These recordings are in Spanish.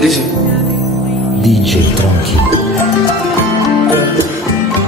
Easy. DJ Tranqui.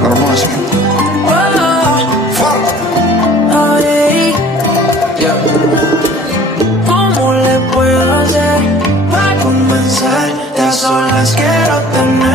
Hermoso. Le puedo hacer para comenzar? De solas quiero tener.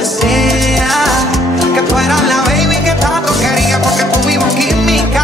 Que tú eras la baby que tanto quería, porque tú química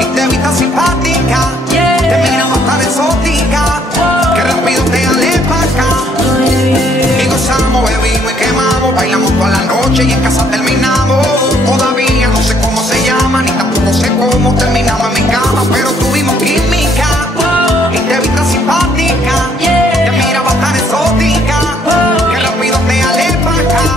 y te viste simpática, te venimos a estar exótica, que rápido te andes para acá. Y gozamos, bebimos muy quemamos, bailamos toda la noche y en casa.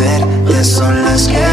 ser, ya son las que